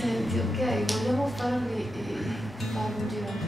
Senti, ok, vogliamo farli, fare un giro anche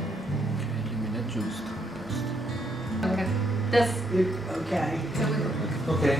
Rimane giusto. Ok. This. Go. Ok.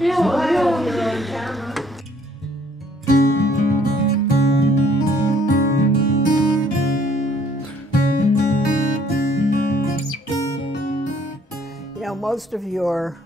Yeah, Smile, most of your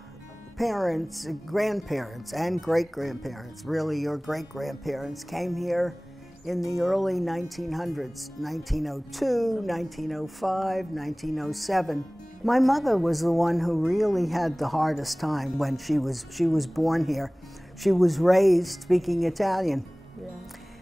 parents, grandparents, and great grandparents, really your great grandparents, came here in the early 1900s 1902, 1905, 1907. My mother was the one who really had the hardest time when she was, she was born here. She was raised speaking Italian. Yeah.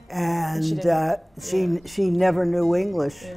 And she she, uh, she, she never knew English. Yeah.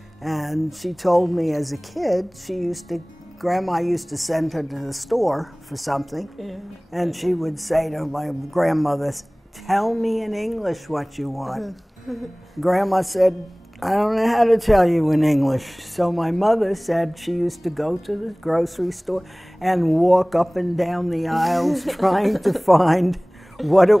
And she told me as a kid, she used to, grandma used to send her to the store for something. Yeah. And she would say to my grandmother, Tell me in English what you want. grandma said, I don't know how to tell you in English. So my mother said she used to go to the grocery store and walk up and down the aisles trying to find what it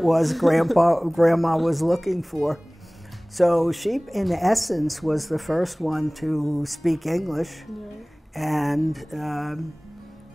was grandpa grandma was looking for. So she, in essence, was the first one to speak English, and um,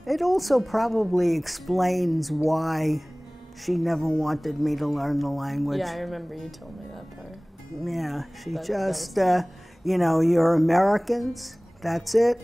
it also probably explains why she never wanted me to learn the language. Yeah, I remember you told me that part. Yeah, she That- that just, was- uh, you know, you're Americans, that's it.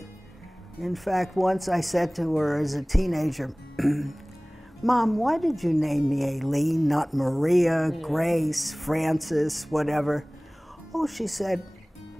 In fact, once I said to her as a teenager, Mom, why did you name me Aileen, not Maria, Grace, Francis, whatever? Oh, she said,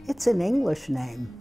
it's an English name.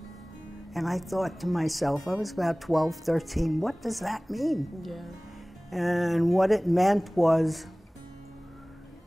And I thought to myself, I was about 12, 13, what does that mean? Yeah. And what it meant was,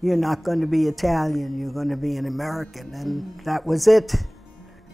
you're not going to be Italian, you're going to be an American. And that was it.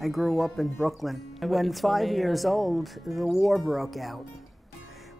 I grew up in Brooklyn. When five me years earlier. old, the war broke out.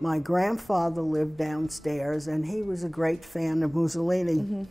My grandfather lived downstairs, and he was a great fan of Mussolini.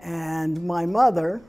And my mother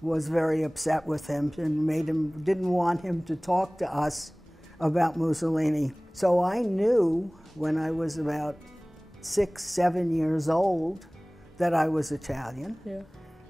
was very upset with him and made him didn't want him to talk to us about Mussolini. So I knew when I was about six, seven years old that I was Italian. Yeah.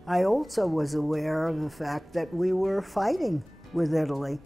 I also was aware of the fact that we were fighting with Italy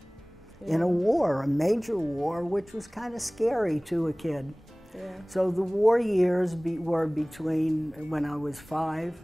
in a war, a major war, which was kind of scary to a kid. Yeah. So the war years be, were between when I was five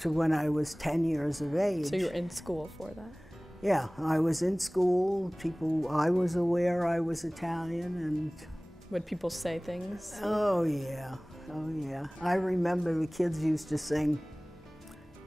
to when I was 10 years of age. So you were in school for that. yeah, I was in school. People, I was aware I was Italian, and Would people say things? oh yeah, oh yeah. I remember the kids used to sing,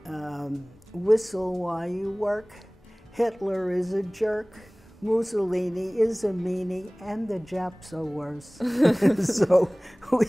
um, "Whistle while you work." Hitler is a jerk. Mussolini is a meanie, and the Japs are worse. so we,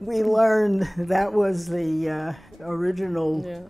we learned that was the uh, original Yeah.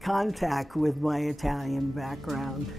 contact with my Italian background.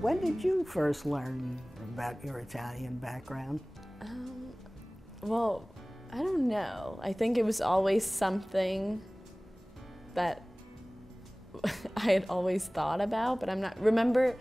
When did you first learn about your Italian background? Um, well, I don't know. I think it was always something that I had always thought about, but I'm not. Remember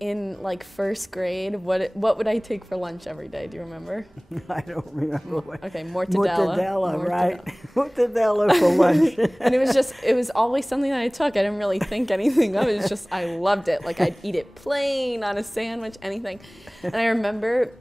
in like first grade, what what would I take for lunch every day? Do you remember? I don't remember what. Okay, mortadella. Mortadella, right? Mortadella. Mortadella for lunch. and it was just it was always something that I took. I didn't really think anything of it. It's just I loved it. Like I'd eat it plain on a sandwich, anything. And I remember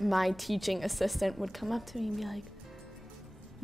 my teaching assistant would come up to me and be like,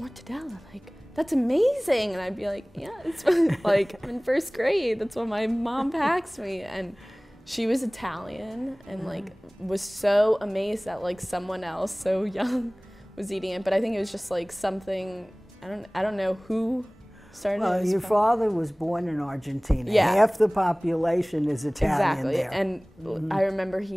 "Mortadella, like that's amazing." And I'd be like, "Yeah, it's like I'm in first grade. That's what my mom packs me." And she was Italian and mm-hmm. like was so amazed that like someone else so young was eating it. But I think it was just like something I don't I don't know who started well, your father was born in Argentina. Yeah. Half the population is Italian exactly. there. And mm-hmm. I remember he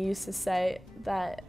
used to say that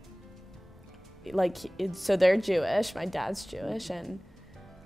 like so they're Jewish, my dad's Jewish mm-hmm. and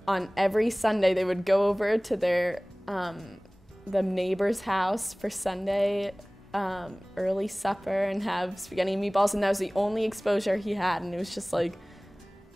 on every Sunday they would go over to their um, the neighbor's house for Sunday um, early supper and have spaghetti and meatballs and that was the only exposure he had and it was just like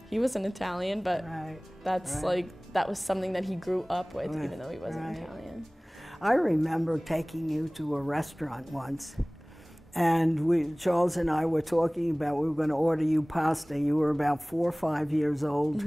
he was an Italian but right. that's right. like that was something that he grew up with Right, even though he wasn't. Italian. I remember taking you to a restaurant once, and we, Charles and I were talking about we were going to order you pasta. You were about four or five years old.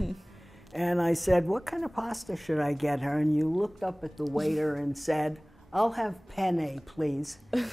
And I said, What kind of pasta should I get her? And you looked up at the waiter and said, I'll have penne, please. and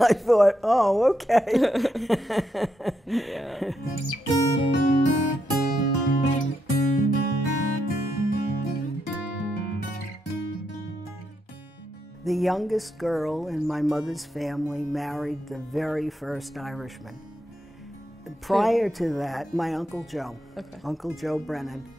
I thought, Oh, okay. Yeah. The youngest girl in my mother's family married the very first Irishman. Prior to that, my Uncle Joe, Okay. Uncle Joe Brennan.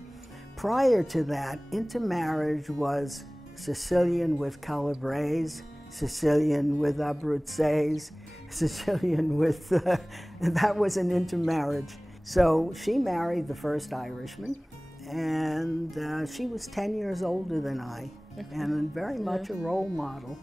Prior to that, intermarriage was Sicilian with Calabrese, Sicilian with Abruzzese, Sicilian with, uh, that was an intermarriage. So she married the first Irishman, and uh, she was 10 years older than I, and very much a role model.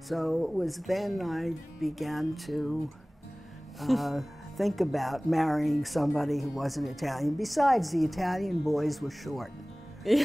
So it was then I began to uh, think about marrying somebody who wasn't Italian. Besides, the Italian boys were short. and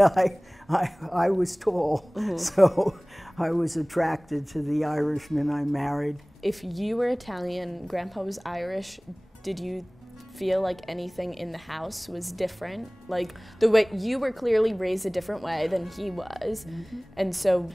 I, I, I was tall, mm-hmm. so I was attracted to the Irishman I married. If you were Italian, Grandpa was Irish, did you feel like anything in the house was different? Like the way you were clearly raised a different way than he was. Mm-hmm. And so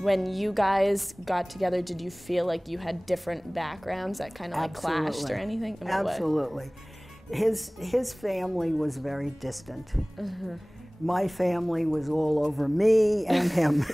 when you guys got together, did you feel like you had different backgrounds that kind of like clashed or anything? In? Absolutely. His, his family was very distant. My family was all over me and him.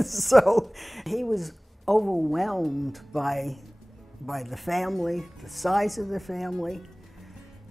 so he was overwhelmed by, by the family, the size of the family,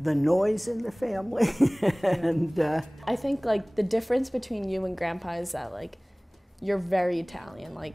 the noise in the family. and uh, I think like the difference between you and grandpa is that like you're very Italian. Like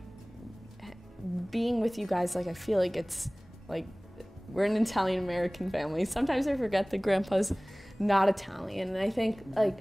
being with you guys, like I feel like it's like we're an Italian American family. Sometimes I forget that grandpa's not Italian. And I think like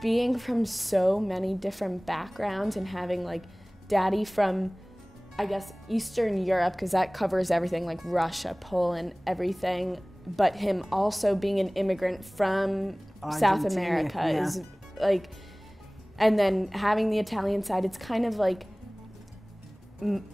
being from so many different backgrounds and having like daddy from I guess Eastern Europe because that covers everything like Russia, Poland, everything. But him also being an immigrant from South America yeah. is like, and then having the Italian side, it's kind of like m-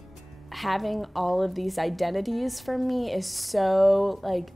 having all of these identities for me is so like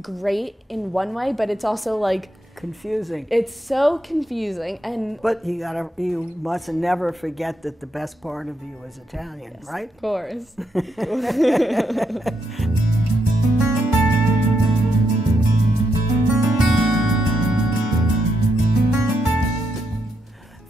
great in one way, but it's also like confusing. it's so confusing and But you gotta, you must never forget that the best part of you is Italian, right? of course.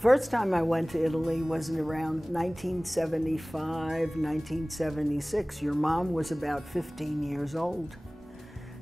First time I went to Italy was in around 1975, 1976. Your mom was about 15 years old.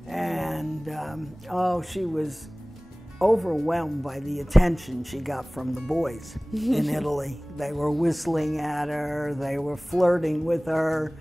And um, oh, she was overwhelmed by the attention she got from the boys in Italy. They were whistling at her, they were flirting with her.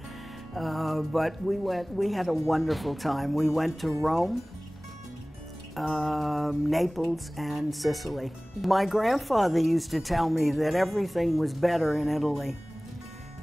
Uh, but we went, we had a wonderful time. We went to Rome um, Naples and Sicily. My grandfather used to tell me that everything was better in Italy.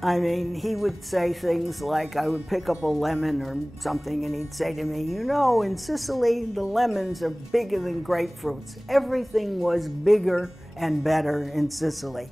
I mean, he would say things like, I would pick up a lemon or something, and he'd say to me, You know, in Sicily, the lemons are bigger than grapefruits. Everything was bigger and better in Sicily.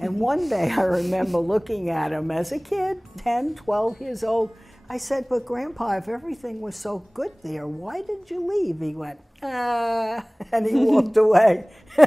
And one day I remember looking at him as a kid, 10, 12 years old. I said, But Grandpa, if everything was so good there, why did you leave? He went, Ah, and he walked away.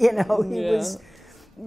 you know, he Yeah. was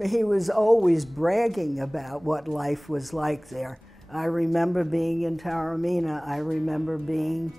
he was always bragging about what life was like there. I remember being in Taormina. I remember being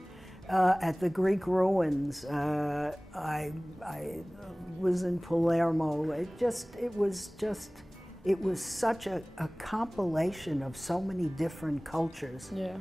uh, at the Greek ruins. Uh, I, I was in Palermo. It just, it was just, it was such a, a compilation of so many different cultures yeah.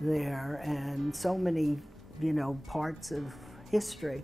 there and so many, you know, parts of history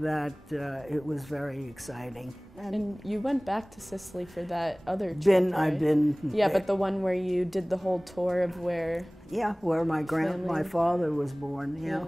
that uh, it was very exciting. And And you went back to Sicily for that other trip, been, right? I've been. Yeah, but the one where you did the whole tour of where Yeah, where my grand, my father was born. Yeah.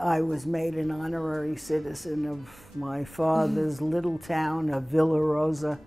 I was made an honorary citizen of my father's little town of Villarosa.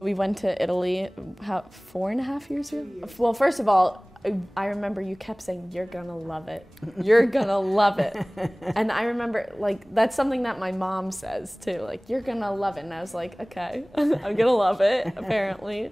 We went to Italy how four and a half years ago. Well, first of all, I, I remember you kept saying, You're gonna love it. You're gonna love it. And I remember, like, that's something that my mom says too. Like, You're gonna love it. And I was like, Okay, I'm gonna love it, apparently.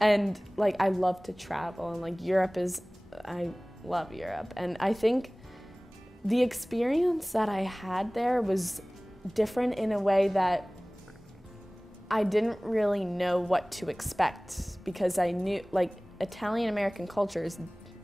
And, like, I love to travel. And, like, Europe is, I love Europe. And I think the experience that I had there was different in a way that I didn't really know what to expect because I knew, like, Italian American culture is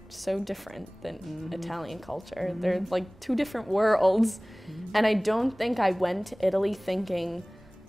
so different than mm-hmm. Italian culture. Mm-hmm. They're like two different worlds. Mm-hmm. And I don't think I went to Italy thinking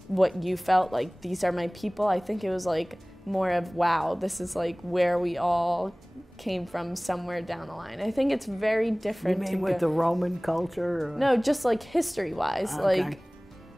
what you felt like these are my people. I think it was like more of wow, this is like where we all came from somewhere down the line. I think it's very different. You mean with go, the Roman culture? Or? No, just like history wise. Okay. Like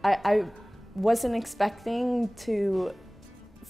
I, I wasn't expecting to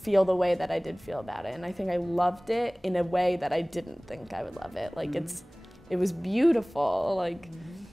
feel the way that I did feel about it. And I think I loved it in a way that I didn't think I would love it. Like mm-hmm. it's it was beautiful. Like mm-hmm.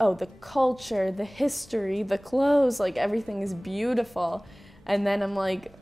oh, the culture, the history, the clothes, like everything is beautiful. And then I'm like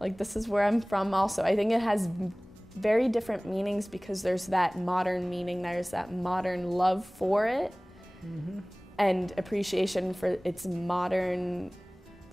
like this is where I'm from also. I think it has very different meanings because there's that modern meaning, there's that modern love for it. Mm-hmm. And appreciation for its modern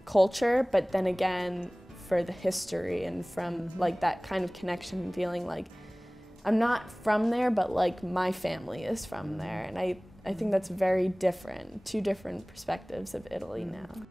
culture, but then again, for the history and from mm-hmm. like that kind of connection and feeling like I'm not from there, but like my family is from mm-hmm. there. And I, I think that's very different, two different perspectives of Italy mm-hmm. now.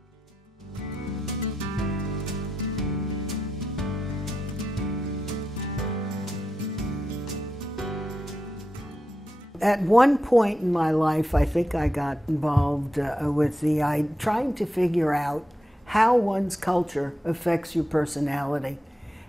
At one point in my life, I think I got involved uh, with the I trying to figure out how one's culture affects your personality,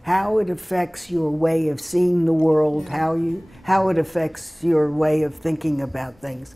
how it affects your way of seeing the world, how you how it affects your way of thinking about things.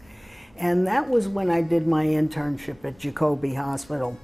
And that was when I did my internship at Jacobi Hospital.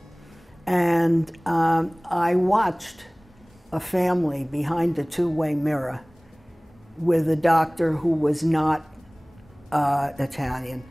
And um, I watched a family behind a two-way mirror with a doctor who was not uh, Italian.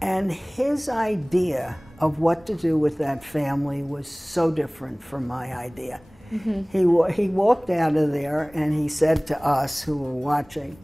And his idea of what to do with that family was so different from my idea. Mm-hmm. He, he walked out of there and he said to us who were watching,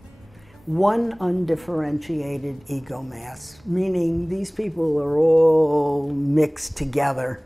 one undifferentiated ego mass, meaning these people are all mixed together.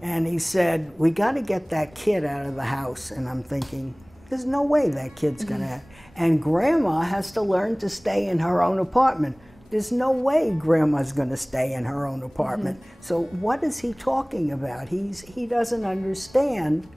And he said, We got to get that kid out of the house. And I'm thinking, There's no way that kid's mm-hmm. going to. And grandma has to learn to stay in her own apartment. There's no way grandma's going to stay in her own apartment. Mm-hmm. So what is he talking about? He's he doesn't understand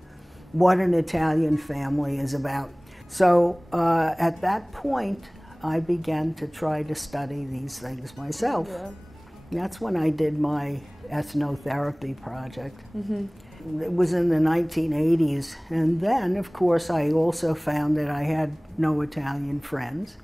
what an Italian family is about. So uh, at that point, I began to try to study these things myself. Yeah. That's when I did my ethnotherapy project. Mm-hmm. It was in the 1980s. And then, of course, I also found that I had no Italian friends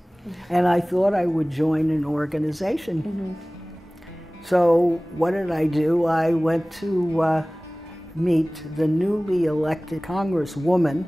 and I thought I would join an organization. Mm-hmm. So what did I do? I went to uh, meet the newly elected Congresswoman,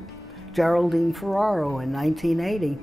Geraldine Ferraro, in 1980.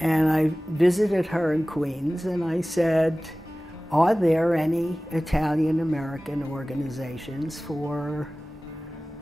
And I visited her in Queens and I said, Are there any Italian American organizations for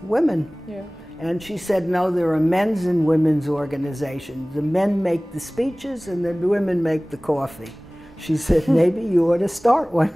women? Yeah. And she said, no, there are men's and women's organizations. The men make the speeches and the women make the coffee. She said, maybe you ought to start one.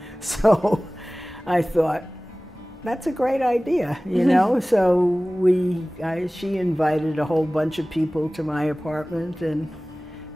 so I thought, that's a great idea, you know? so we, I, she invited a whole bunch of people to my apartment and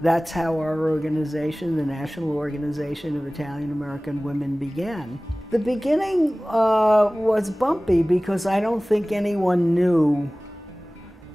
that's how our organization, the National Organization of Italian American Women, began. The beginning uh, was bumpy because I don't think anyone knew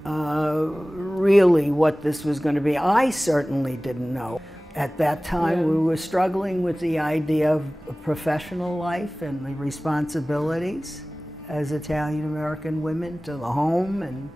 uh, really what this was going to be. I certainly didn't know. At that time, yeah. we were struggling with the idea of professional life and the responsibilities as Italian American women to the home and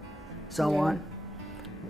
so yeah. on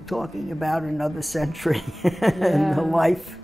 talking about another century and the life,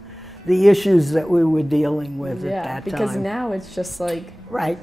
the issues that we were dealing with yeah, at that time. Because now it's just like. Right.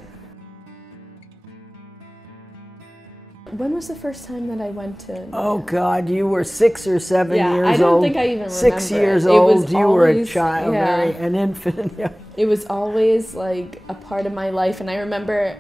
When was the first time that I went to? Oh God, you were six or seven yeah, years old. I don't think I even Six years it. old, you always, were a child, yeah. very, an infant. Yeah. It was always like a part of my life, and I remember,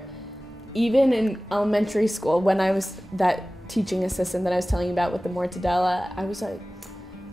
even in elementary school, when I was that teaching assistant that I was telling you about with the mortadella, I was like,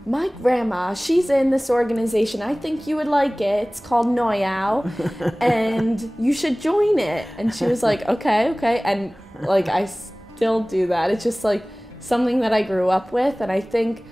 my grandma, she's in this organization. I think you would like it. It's called NOIAW, and you should join it. And she was like, okay, okay. And like, I still do that. It's just like something that I grew up with. And I think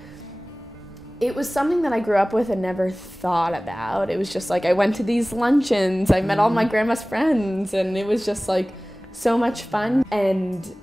it was something that I grew up with and never thought about. It was just like I went to these luncheons, I met all my mm-hmm. grandma's friends, and it was just like so much fun. And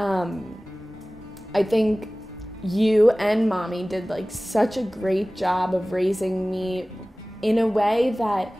um, I think you and mommy did like such a great job of raising me in a way that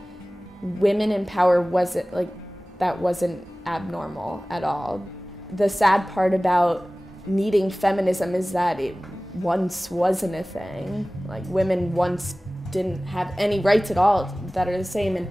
women in power wasn't like that wasn't abnormal at all. The sad part about needing feminism is that it once wasn't a thing. Like women once didn't have any rights at all that are the same and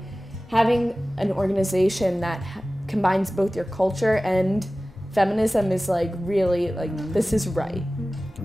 having an organization that combines both your culture and feminism is like really like this is right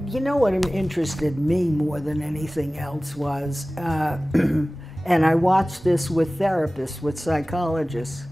you know what interested me more than anything else was, uh, and I watched this with therapists, with psychologists.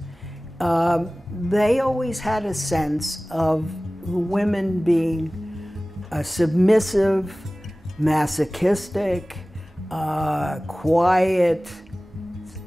Um, they always had a sense of women being uh, submissive, masochistic, uh, quiet.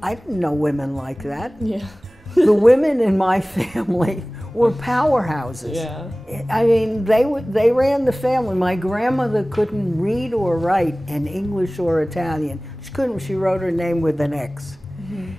I didn't know women like that. Yeah. the women in my family were powerhouses. Yeah. I mean, they they ran the family. My grandmother couldn't read or write in English or Italian. She couldn't. She wrote her name with an X. Mm-hmm.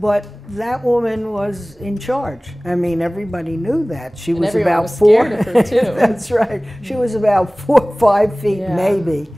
But that woman was in charge. I mean, everybody knew that. She and was about was four. that's right. She was about four, five feet yeah. maybe.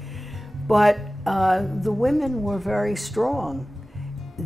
But uh, the women were very strong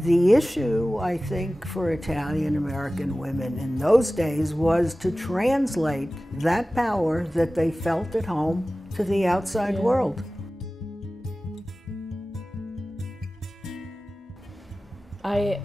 the issue, I think, for Italian American women in those days was to translate that power that they felt at home to the outside yeah. world. I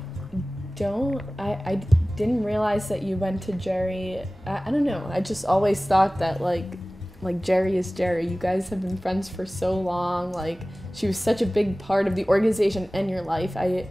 don't, I, I didn't realize that you went to Jerry. I, I don't know. I just always thought that, like, like Jerry is Jerry. You guys have been friends for so long. Like, she was such a big part of the organization and your life. I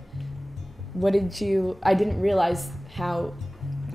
what did you i didn't realize how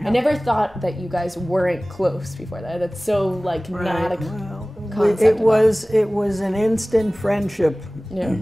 i never thought that you guys weren't close before that that's so like right. not a well, concept it was it was an instant friendship yeah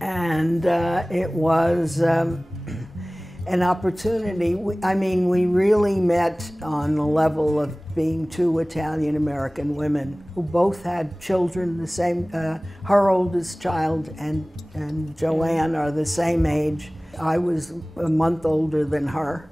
and uh, it was um, an opportunity. I mean, we really met on the level of being two Italian American women who both had children the same. Uh, her oldest child and and Joanne are the same age, I was a month older than her.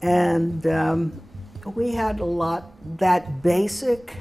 And um, we had a lot, that basic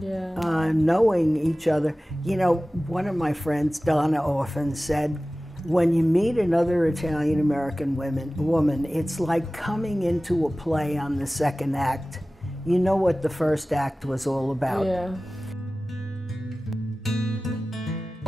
yeah. uh, knowing each other. You know, one of my friends, Donna, often said, when you meet another Italian American women, woman, it's like coming into a play on the second act. You know what the first act was all about. Yeah.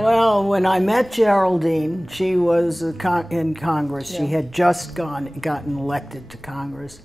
Well, when I met Geraldine, she was in Congress. Yeah. She had just gone gotten elected to Congress.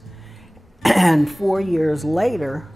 And four years later,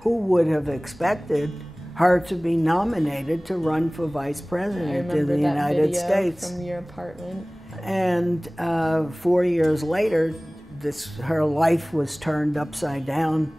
who would have expected her to be nominated to run for vice president of the United States? From your apartment. And uh, four years later, this her life was turned upside down,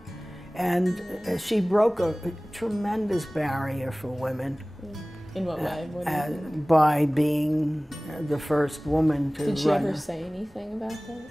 and uh, she broke a, tremendous barrier for women. Yeah in what way? What uh, by being the first woman to Did she ever say anything about that?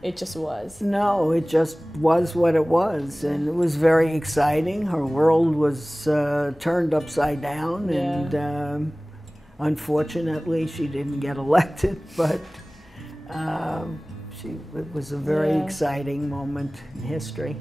It just was. No, it just was what it was, and it was very exciting. Her world was uh, turned upside down, yeah. and um, unfortunately, she didn't get elected. But um, she it was a very yeah. exciting moment in history.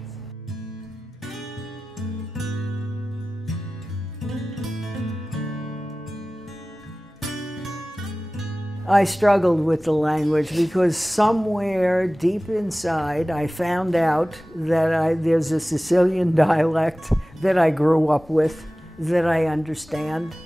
I struggled with the language because somewhere deep inside I found out that I, there's a Sicilian dialect that I grew up with that I understand.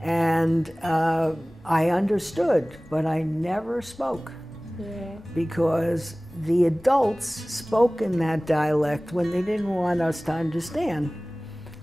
And uh, I understood, but I never spoke. Yeah. Because the adults spoke in that dialect when they didn't want us to understand.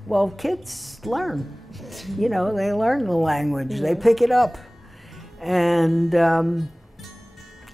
Well, kids learn. You know, they learn the language, yeah. they pick it up. And um,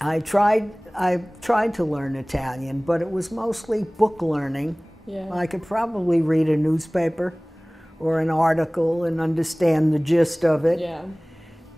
I tried, I tried to learn Italian, but it was mostly book learning. Yeah. I could probably read a newspaper, or an article and understand the gist of it. Yeah.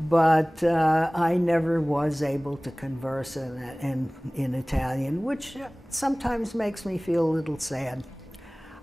But uh, I never was able to converse in, in, in Italian, which sometimes makes me feel a little sad.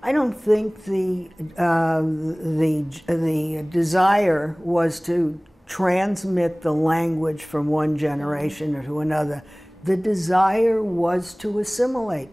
I don't think the, uh, the, the desire was to transmit the language from one generation to another. The desire was to assimilate.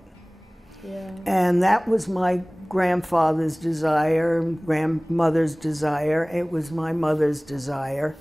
Yeah. And that was my grandfather's desire, grandmother's desire. It was my mother's desire.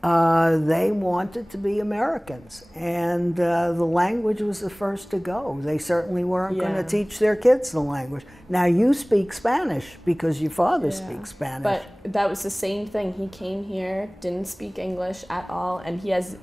Uh, they wanted to be Americans, and uh, the language was the first to go. They certainly weren't going to teach their kids the language. Now you speak Spanish because your father Yeah. speaks Spanish. But that was the same thing. He came here, didn't speak English at all, and he has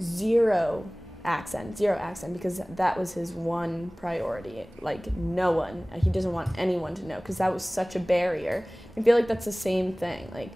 zero accent, zero accent, because that was his one priority. Like, no one, he doesn't want anyone to know, because that was such a barrier. I feel like that's the same thing. Like,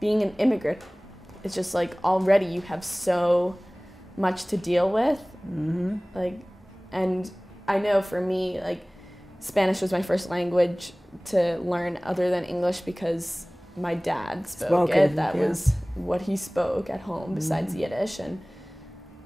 being an immigrant, it's just like already you have so much to deal with. hmm like and i know for me like spanish was my first language to learn other than english because my dad spoke, it that yeah. was what he spoke at home besides Mhm. yiddish and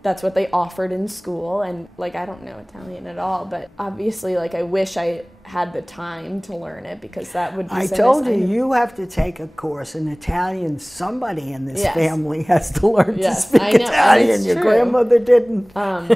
that's what they offered in school and like i don't know italian at all but obviously like i wish i had the time to learn it because that would be I told you, you have to take a course in Italian. Somebody in this Yes. family has to learn Yes, to speak I know, Italian. Your true. grandmother didn't. um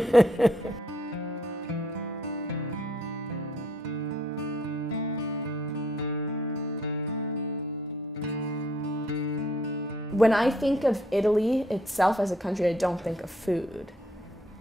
when I think of Italy itself as a country, I don't think of food.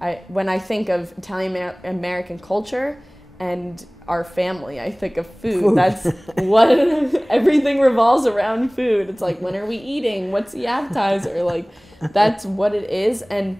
I when I think of Italian Amer- American culture and our family, I think of food. Food. That's what everything revolves around food. It's like when are we eating? What's the appetizer? Like that's what it is and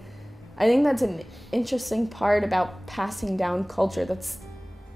I think that's an interesting part about passing down culture. That's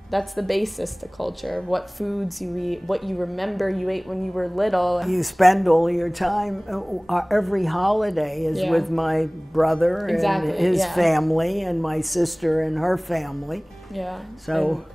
that's the basis to culture. What foods you eat, what you remember you ate when you were little. You spend all your time, uh, uh, every holiday is Yeah. with my brother Exactly, and his yeah. family, and my sister and her family. Yeah. So-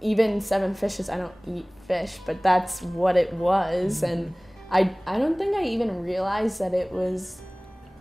even seven fishes, I don't eat fish, but that's what it was, mm-hmm. and I I don't think I even realized that it was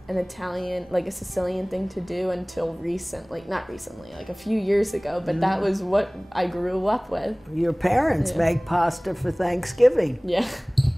an Italian, like a Sicilian thing to do until recently. Not recently, like a few years ago, but that mm-hmm. was what I grew up with. Your parents Yeah. make pasta for Thanksgiving. Yeah.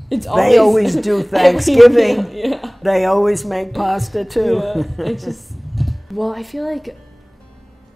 It's always They always do Thanksgiving. meal, Yeah. They always make pasta too. Yeah, it just. Well, I feel like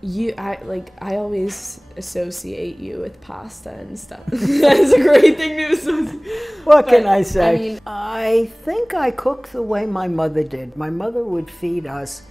you, I like, I always associate you with pasta and stuff. That's a great thing to associate. What can I say? I mean- I think I cook the way my mother did. My mother would feed us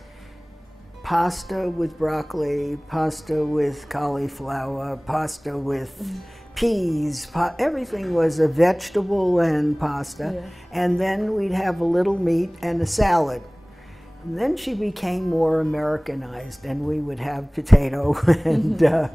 pasta with broccoli, pasta with cauliflower, pasta with mm-hmm. peas. Pa- everything was a vegetable and pasta. Yeah. And then we'd have a little meat and a salad. And then she became more Americanized, and we would have potato and uh,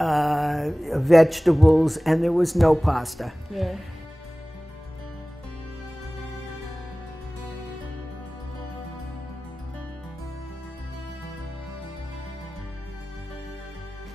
uh, vegetables, and there was no pasta. Yeah.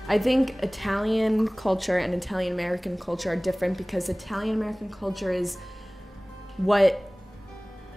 I think Italian culture and Italian American culture are different because Italian American culture is what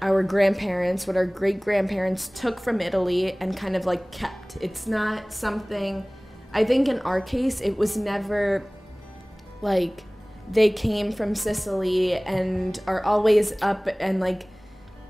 our grandparents, what our great grandparents took from Italy and kind of like kept. It's not something, I think in our case, it was never like they came from Sicily and are always up and like,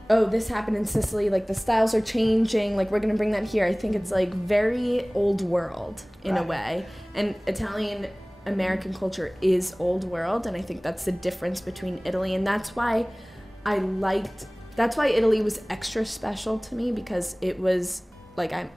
oh, this happened in Sicily, like the styles are changing, like we're gonna bring that here. I think it's like very old world in a way. And Italian American culture is old world, and I think that's the difference between Italy, and that's why I liked. That's why Italy was extra special to me because it was like I'm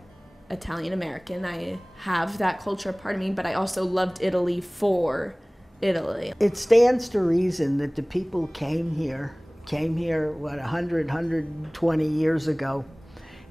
Italian American. I have that culture part of me, but I also loved Italy for Italy. It stands to reason that the people came here, came here, what, 100, 120 years ago,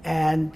and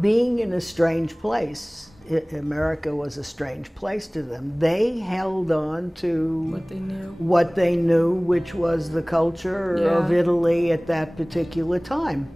being in a strange place, America was a strange place to them. They held on to What they knew. what they knew, which was the culture of Italy at that particular time.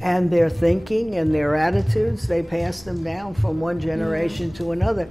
And their thinking and their attitudes, they passed them down from one generation to another.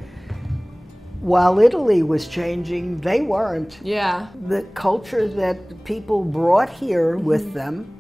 while Italy was changing, they weren't. Yeah. The culture that people brought here mm-hmm. with them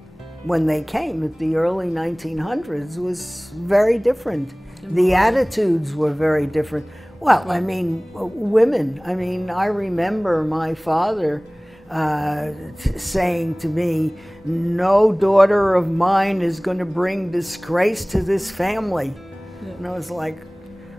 when they came at the early 1900s was very different. The attitudes were very different. Well, I mean, women. I mean, I remember my father uh, saying to me, No daughter of mine is going to bring disgrace to this family. And I was like,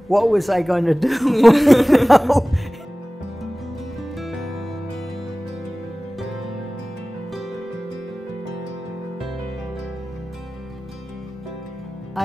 What was I going to do? You know?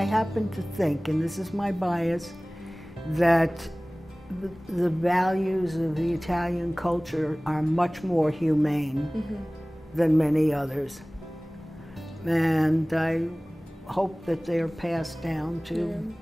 I happen to think, and this is my bias, that the, the values of the Italian culture are much more humane than many others. And I hope that they're passed down to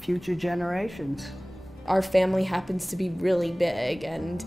future generations. our family happens to be really big and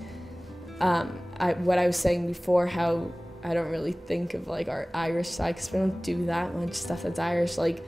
um, I, what I was saying before how I don't really think of like our Irish side because we don't do that much stuff that's Irish like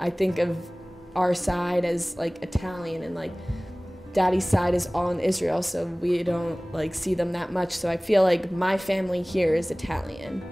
I think of our side as like Italian and like daddy's side is all in Israel so we don't like see them that much. So I feel like my family here is Italian.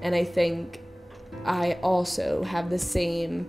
And I think I also have the same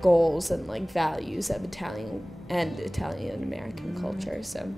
goals and like values of Italian and Italian American mm. culture. So.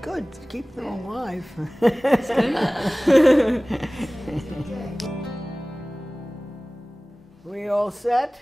Good, keep them alive. we all set?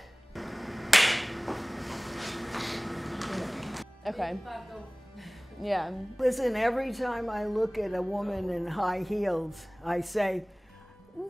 okay, yeah, Listen, every time I look at a woman in high heels, I say,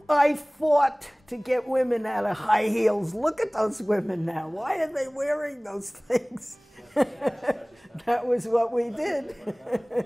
I fought to get women out of high heels. Look at those women now. Why are they wearing those things? that was what we did.